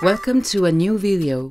Welcome to a new video.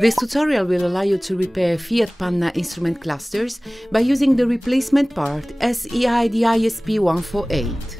This tutorial will allow you to repair Fiat Panda instrument clusters by using the replacement part SEI DISP148.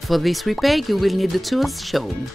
For this repair you will need the tools shown.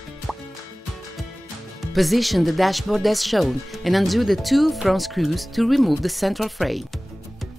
Position the dashboard as shown and undo the two front screws to remove the central frame.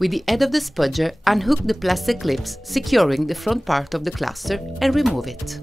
With the head of the spudger, unhook the plastic clips securing the front part of the cluster and remove it.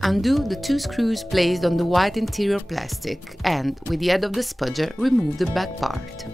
Undo the two screws placed on the white interior plastic and, with the head of the spudger, remove the back part.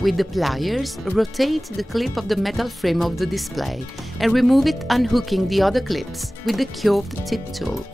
With the pliers, rotate the clip of the metal frame of the display and remove it unhooking the other clips with the curved tip tool.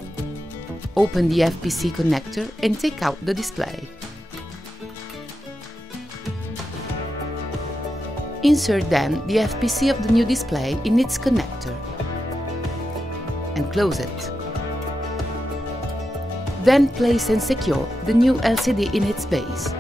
Open the FPC connector and take out the display. Insert then the FPC of the new display in its connector and close it. Then place and secure the new LCD in its base.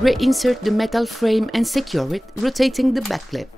Reinsert the metal frame and secure it, rotating the back clip.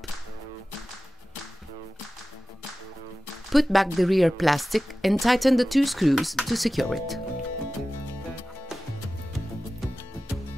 Put back the rear plastic and tighten the two screws to secure it.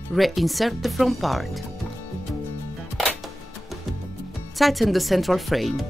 Reinsert the front part. Tighten the central frame.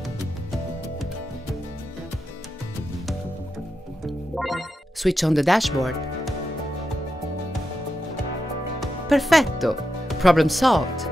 Switch on the dashboard. Perfetto! Problem solved!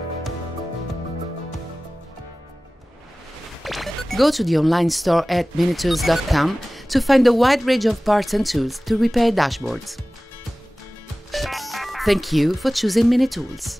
Go to the online store at minitools.com to find a wide range of parts and tools to repair dashboards. Thank you for choosing Minitools.